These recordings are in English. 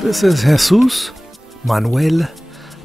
This is Jesus Manuel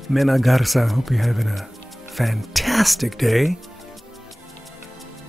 Mena Garza. Hope you're having a fantastic day.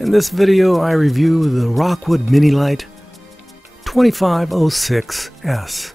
In this video, I review the Rockwood Mini-Lite 2506S.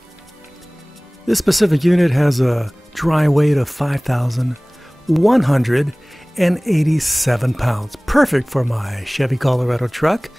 This specific unit has a dry weight of 5,187 pounds. Perfect for my Chevy Colorado truck.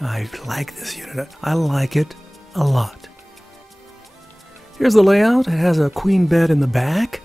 I like this unit. I like it a lot. Here's the layout. It has a queen bed in the back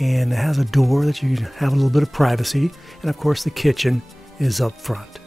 and it has a door that you have a little bit of privacy. And of course the kitchen is up front.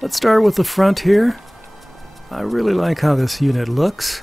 Let's start with the front here. I really like how this unit looks.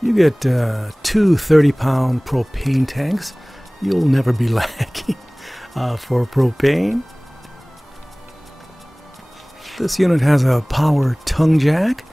You get uh, two 30 pound propane tanks. You'll never be lacking uh, for propane. This unit has a power tongue jack.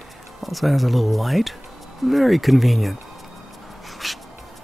Also has a little light. Very convenient.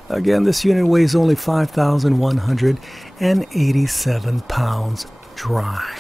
Again, this unit weighs only 5,187 pounds dry.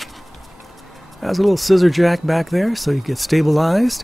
Has a little scissor jack back there so you get stabilized.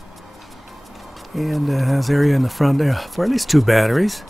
And uh, has area in the front there for at least two batteries.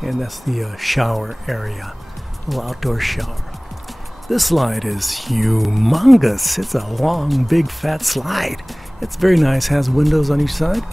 And that's the uh, shower area. Little outdoor shower. This slide is humongous. It's a long, big, fat slide. It's very nice, has windows on each side.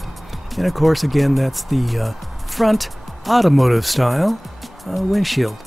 And of course, again, that's the uh, front automotive style uh, windshield.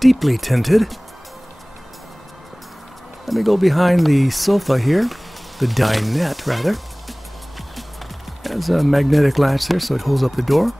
Deeply tinted. Let me go behind the sofa here, the dinette rather. Has a magnetic latch there so it holds up the door.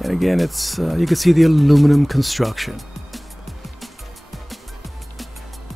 And again, it's uh, you can see the aluminum construction.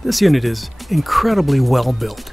This unit is incredibly well built.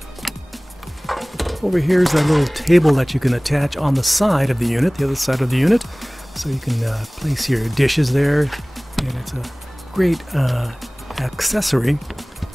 Over here is that little table that you can attach on the side of the unit, the other side of the unit. So you can uh, place your dishes there, and it's a great uh, accessory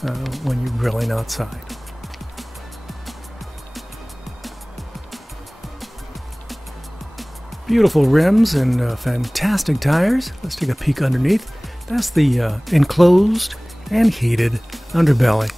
uh, when you're grilling outside. Beautiful rims and uh, fantastic tires. Let's take a peek underneath. That's the uh, enclosed and heated underbelly.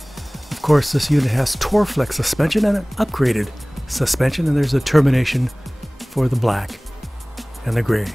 Of course, this unit has Torflex suspension and an upgraded suspension, and there's a termination for the black and the gray.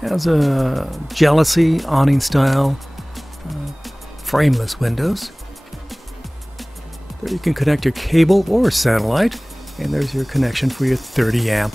Has a jalousie awning style uh, frameless windows. There you can connect your cable or satellite, and there's your connection for your 30 amp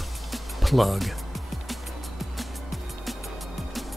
plug.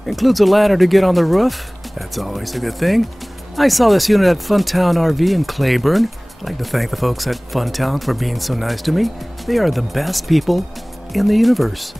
Includes a ladder to get on the roof. That's always a good thing. I saw this unit at Funtown RV in Cleburne. I'd like to thank the folks at Funtown for being so nice to me. They are the best people in the universe.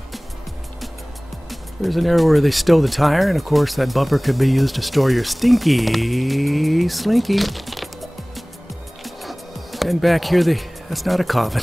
There's an area where they stow the tire, and of course that bumper could be used to store your stinky slinky. And back here, they, that's not a coffin.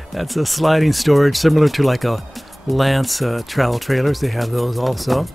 that's a sliding storage similar to like a Lance uh, travel trailers. They have those also,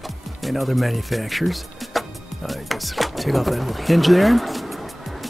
and other manufacturers. Uh, just take off that little hinge there,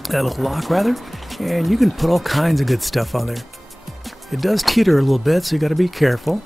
that little lock rather, and you can put all kinds of good stuff on there. It does teeter a little bit, so you got to be careful,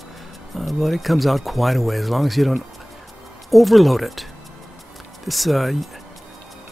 uh, but it comes out quite a way as long as you don't overload it. This uh,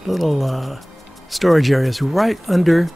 little uh, storage area is right under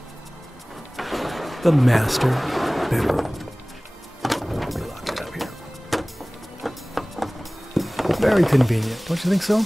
the master bedroom. Very convenient, don't you think so?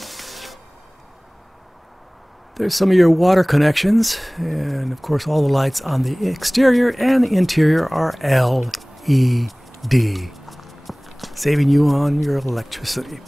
There's some of your water connections, and of course all the lights on the exterior and the interior are LED, saving you on your electricity.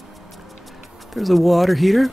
There's a water heater.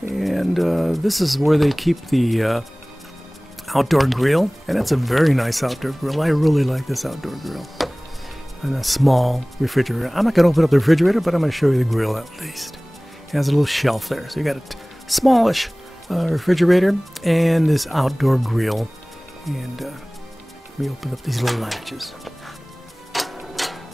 And uh, this is where they keep the uh, outdoor grill, and it's a very nice outdoor grill. I really like this outdoor grill. And a small refrigerator. I'm not going to open up the refrigerator, but I'm going to show you the grill at least. It has a little shelf there, so you got a smallish uh, refrigerator and this outdoor grill. And uh, me open up these little latches.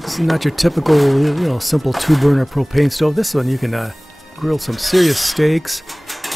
This is not your typical, you know, simple two-burner propane stove. This one you can uh, grill some serious steaks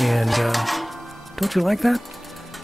and uh, don't you like that?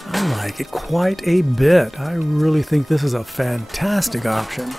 I like it quite a bit. I really think this is a fantastic option.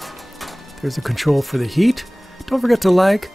There's a control for the heat. Don't forget to like,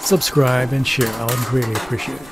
subscribe, and share. I would greatly appreciate it.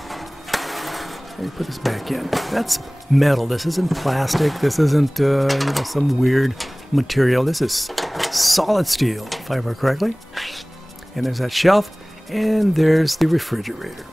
Let me put this back in. That's metal. This isn't plastic. This isn't uh, you know, some weird material. This is solid steel, if I remember correctly. And there's that shelf, and there's the refrigerator.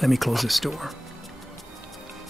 Let me close this door.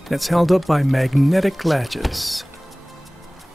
That's held up by magnetic latches.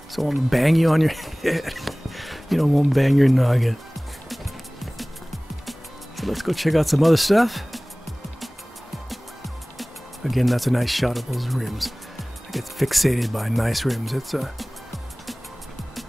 So I won't bang you on your head. you know, won't bang your noggin. So let's go check out some other stuff. Again, that's a nice shot of those rims. I get fixated by nice rims. It's a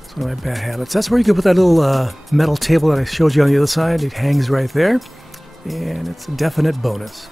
it's one of my bad habits. That's where you can put that little uh, metal table that I showed you on the other side. It hangs right there, and it's a definite bonus.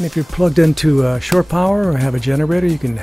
And if you're plugged into uh, shore power or have a generator, you can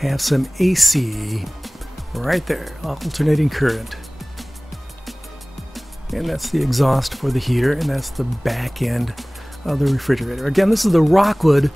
have some AC right there, alternating current. And that's the exhaust for the heater, and that's the back end of the refrigerator. Again, this is the Rockwood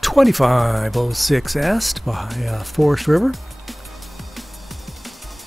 2506S by uh, Forest River.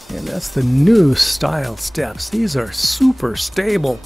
And that's the new style steps. These are super stable.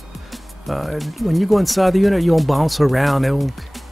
Uh, when you go inside the unit, you won't bounce around. It will,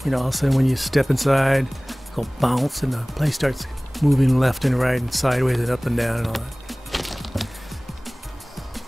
you know, all of a sudden when you step inside, it'll bounce and the place starts moving left and right and sideways and up and down and all that.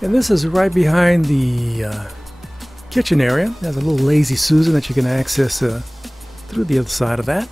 And this is right behind the uh, kitchen area. There's a little lazy Susan that you can access uh, through the other side of that.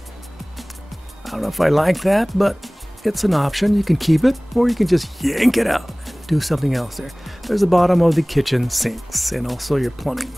I don't know if I like that, but it's an option. You can keep it, or you can just yank it out and do something else there. There's the bottom of the kitchen sinks and also your plumbing.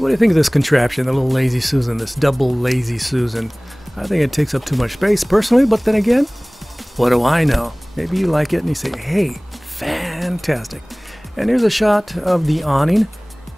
So what do you think of this contraption, the little lazy Susan, this double lazy Susan? I think it takes up too much space personally, but then again, what do I know? Maybe you like it and you say, hey, fantastic. And here's a shot of the awning.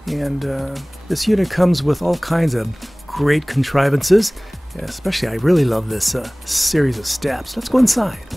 And uh, this unit comes with all kinds of great contrivances. Especially, I really love this uh, series of steps. Let's go inside.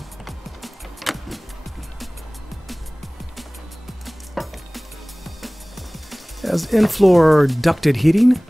Has in-floor ducted heating.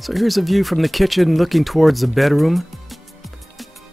So here's a view from the kitchen looking towards the bedroom.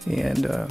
And uh,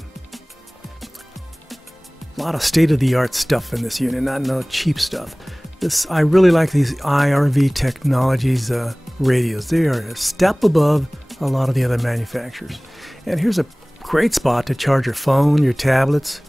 a lot of state-of-the-art stuff in this unit, not no cheap stuff. This I really like these IRV Technologies uh, radios. They are a step above a lot of the other manufacturers. And here's a great spot to charge your phone, your tablets,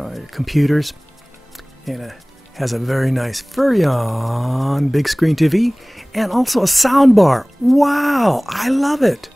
uh, your computers. And it has a very nice Furrion big screen TV and also a sound bar. Wow, I love it.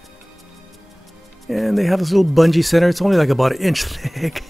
And they have this little bungee center. It's only like about an inch thick.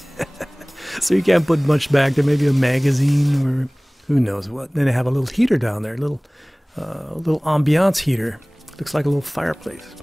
so you can't put much back there. Maybe a magazine or who knows what. Then they have a little heater down there, a little, uh, little ambiance heater. Looks like a little fireplace.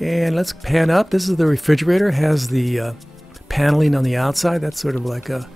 And let's pan up. This is the refrigerator. It has the uh, paneling on the outside. That's sort of like a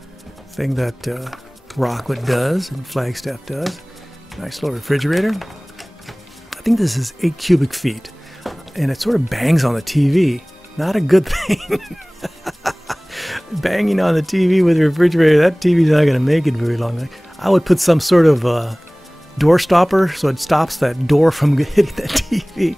thing that uh, Rockwood does and Flagstaff does. Nice little refrigerator. I think this is eight cubic feet and it sort of bangs on the TV. Not a good thing. Banging on the TV with a refrigerator, that TV's not going to make it very long. I would put some sort of uh, door stopper so it stops that door from hitting that TV.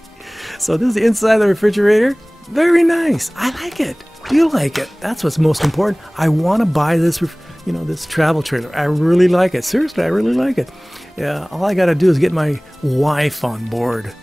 So this is the inside of the refrigerator. Very nice. I like it. Do you like it? That's what's most important. I want to buy this, you know, this travel trailer. I really like it. Seriously, I really like it. Yeah, all I got to do is get my wife on board.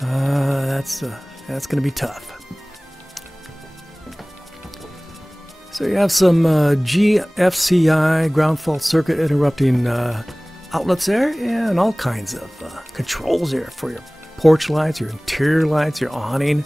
Uh, that's uh, that's going to be tough. So you have some uh, GFCI ground fault circuit interrupting uh, outlets there, and all kinds of uh, controls there for your porch lights, your interior lights, your awning,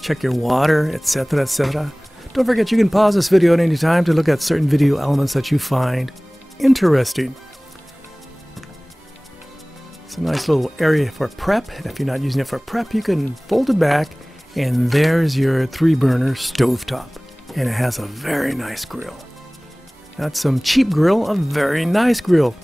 check your water, etc., etc. Don't forget you can pause this video at any time to look at certain video elements that you find interesting. It's a nice little area for prep. And if you're not using it for prep, you can fold it back and there's your three burner stovetop. And it has a very nice grill. Not some cheap grill, a very nice grill.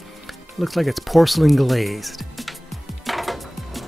Looks like it's porcelain glazed.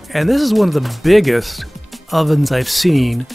And this is one of the biggest ovens I've seen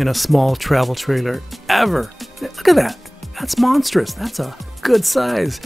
in a small travel trailer ever. Look at that. That's monstrous. That's a good size.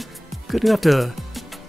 Good enough to,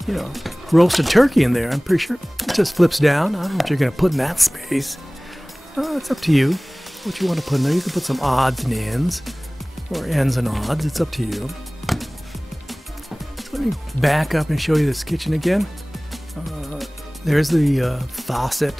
you know, roast a turkey in there, I'm pretty sure. It just flips down. I don't know what you're going to put in that space. Uh, it's up to you what you want to put in there. You can put some odds and ends. or ends and odds. It's up to you. So let me back up and show you this kitchen again. Uh, there's the uh, faucet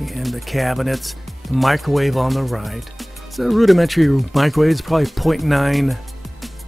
and the cabinets, the microwave on the right. It's a rudimentary microwave. It's probably 0.9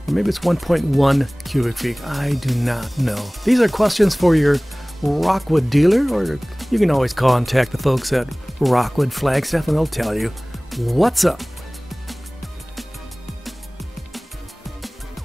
or maybe it's 1.1 cubic feet. I do not know. These are questions for your Rockwood dealer, or you can always contact the folks at Rockwood Flagstaff and they'll tell you what's up.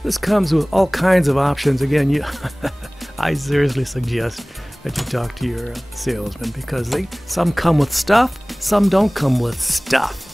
This comes with all kinds of options. Again, you, I seriously suggest that you talk to your salesman because they some come with stuff, some don't come with stuff.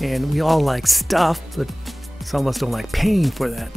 And we all like stuff, but some of us don't like paying for that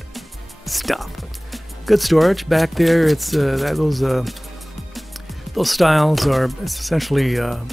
stuff. Good storage back there. It's uh, that, those uh, those styles are essentially uh,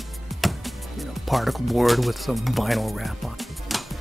you know, particle board with some vinyl wrap on.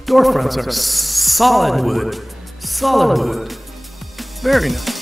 Door fronts are solid wood. Solid wood. Very nice.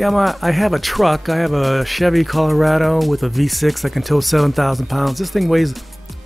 Yeah, my, I have a truck. I have a Chevy Colorado with a V6 that can tow 7,000 pounds. This thing weighs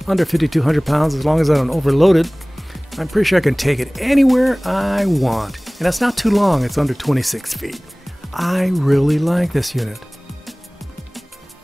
under 5,200 pounds as long as I don't overload it. I'm pretty sure I can take it anywhere I want. And that's not too long, it's under 26 feet. I really like this unit.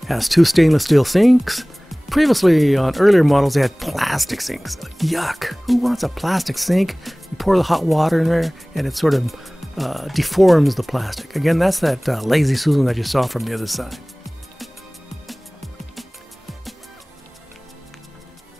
Has two stainless steel sinks. Previously, on earlier models, they had plastic sinks. Yuck! Who wants a plastic sink? You pour the hot water in there, and it sort of uh, deforms the plastic. Again, that's that uh, lazy Susan that you saw from the other side.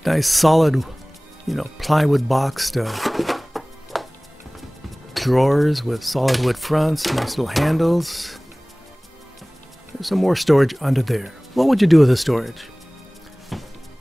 Nice solid you know, plywood boxed uh, drawers with solid wood fronts, nice little handles. There's some more storage under there. What would you do with the storage?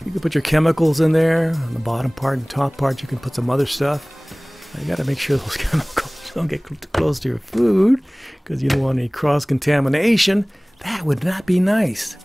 You could put your chemicals in there. On the bottom part and top part, you can put some other stuff. You got to make sure those chemicals don't get close to your food because you don't want any cross contamination. That would not be nice.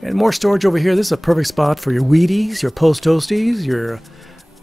And more storage over here. This is a perfect spot for your Wheaties, your Post Toasties, your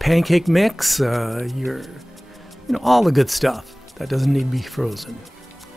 pancake mix, uh, your, you know, all the good stuff that doesn't need to be frozen.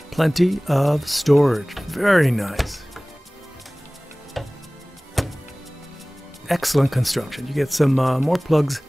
Plenty of storage. Very nice. Excellent construction. You get some uh, more plugs,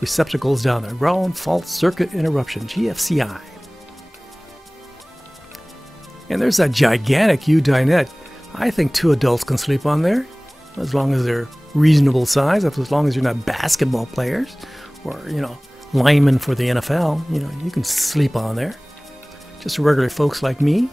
receptacles down there. Ground fault circuit interruption, GFCI. And there's that gigantic U dinette. I think two adults can sleep on there, as long as they're reasonable size, as long as you're not basketball players or, you know, linemen for the NFL. You know, you can sleep on there. Just regular folks like me.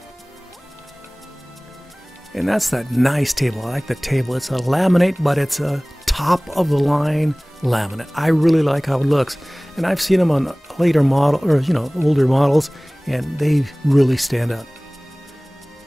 And that's that nice table. I like the table. It's a laminate, but it's a top of the line laminate. I really like how it looks. And I've seen them on later model or you know, older models and they really stand up.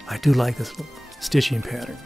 I do like this stitching pattern.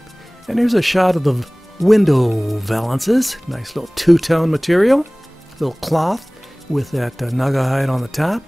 And here's a shot of the window valances. Nice little two-tone material. Little cloth with that uh, hide on the top.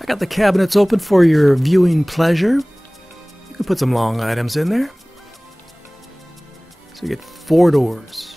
I got the cabinets open for your viewing pleasure. You can put some long items in there. So you get four doors.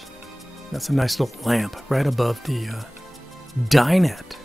That's a nice little lamp right above the uh, dinette.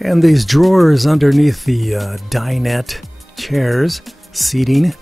And these drawers underneath the uh, dinette chairs, seating,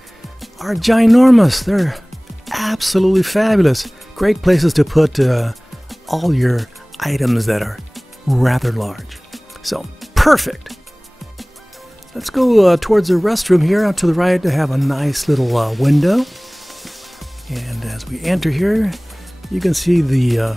are ginormous. They're absolutely fabulous. Great places to put uh, all your items that are rather large. So, perfect. Let's go uh, towards the restroom here out to the right to have a nice little uh, window. And as we enter here, you can see the uh,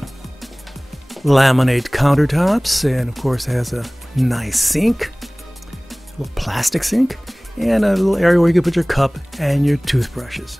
laminate countertops, and of course, has a nice sink, a little plastic sink and a little area where you can put your cup and your toothbrushes.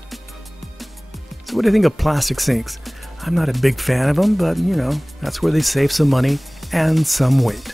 So what do you think of plastic sinks? I'm not a big fan of them, but you know, that's where they save some money and some weight.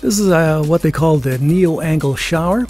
This is uh, what they call the neo-angle shower.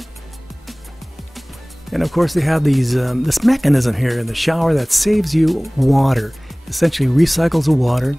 And of course they have these um, this mechanism here in the shower that saves you water. Essentially recycles the water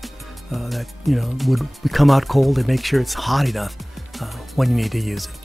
uh, that you know would come out cold and make sure it's hot enough uh, when you need to use it.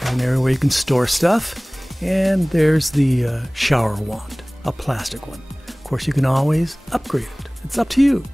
There's an area where you can store stuff, and there's the uh, shower wand, a plastic one. Of course, you can always upgrade it. It's up to you.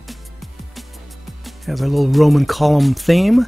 Has a little Roman column theme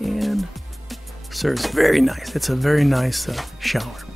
and serves very nice. It's a very nice uh, shower.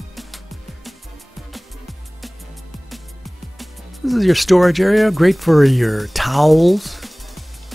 This is your storage area, great for your towels,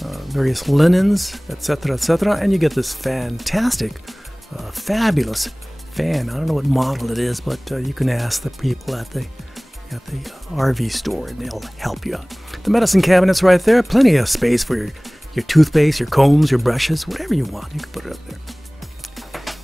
uh, various linens, etc., etc. And you get this fantastic, uh, fabulous fan. I don't know what model it is, but uh, you can ask the people at the at the RV store, and they'll help you out. The medicine cabinet's right there. Plenty of space for your your toothpaste, your combs, your brushes, whatever you want. You can put it up there.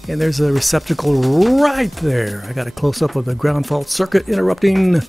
And there's a receptacle right there. I got a close up of the ground fault circuit interrupting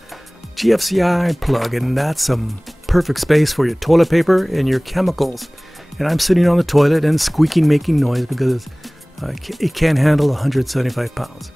GFCI plug, and that's some perfect space for your toilet paper and your chemicals. And I'm sitting on the toilet and squeaking, making noise because uh, it can't handle 175 pounds.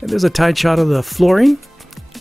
And there's a tight shot of the flooring,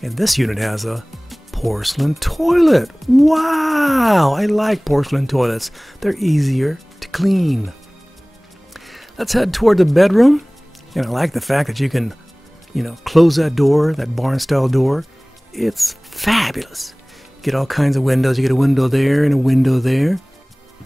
and this unit has a porcelain toilet. Wow, I like porcelain toilets. They're easier to clean. Let's head toward the bedroom. And I like the fact that you can, you know, close that door, that barn style door. It's fabulous. Get all kinds of windows. You get a window there and a window there.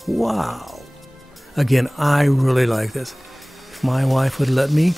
Wow. Again, I really like this. If my wife would let me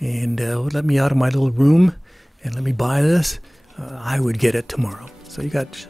and uh, would let me out of my little room and let me buy this, uh, I would get it tomorrow. So you got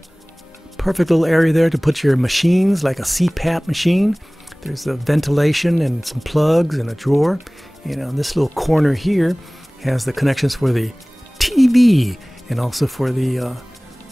perfect little area there to put your machines, like a CPAP machine. There's a ventilation and some plugs and a drawer. And on this little corner here has the connections for the TV and also for the uh,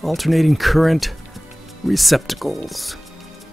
alternating current receptacles.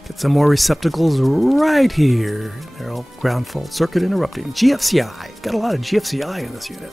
Get some more receptacles right here. They're all ground fault circuit interrupting. GFCI. Got a lot of GFCI in this unit.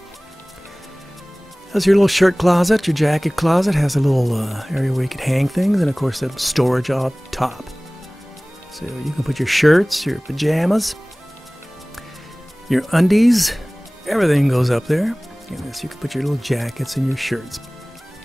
That's your little shirt closet, your jacket closet has a little uh, area where you can hang things, and of course, the storage up top. So you can put your shirts, your pajamas, your undies, everything goes up there. And this, you can put your little jackets and your shirts.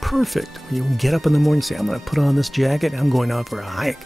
Perfect. You get up in the morning, say, I'm going to put on this jacket, I'm going out for a hike.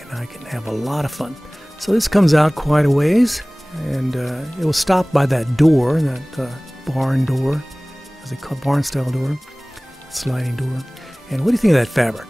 And I can have a lot of fun. So this comes out quite a ways, and uh, it will stop by that door, that uh, barn door as they call barn style door, sliding door. And what do you think of that fabric?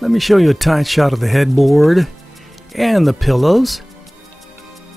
Let me show you a tight shot of the headboard and the pillows.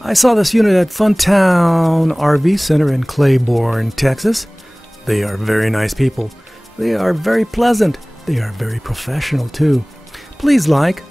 I saw this unit at Funtown RV Center in Cleburne, Texas. They are very nice people. They are very pleasant. They are very professional too. Please like,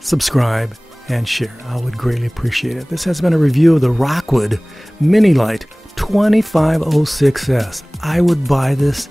subscribe, and share. I would greatly appreciate it. This has been a review of the Rockwood Mini Lite 2506S. I would buy this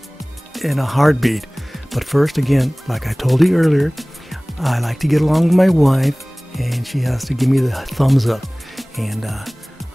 in a heartbeat. But first, again, like I told you earlier, I like to get along with my wife, and she has to give me the thumbs up. And uh,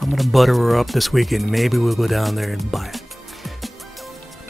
I'm going to butter her up this weekend. Maybe we'll go down there and buy it.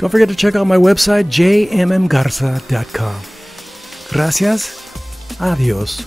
Don't forget to check out my website, jmmgarza.com. Gracias. Adios.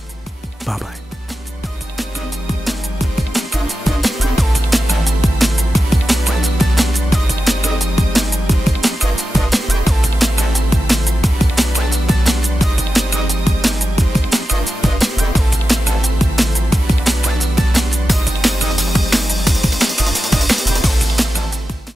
Bye bye.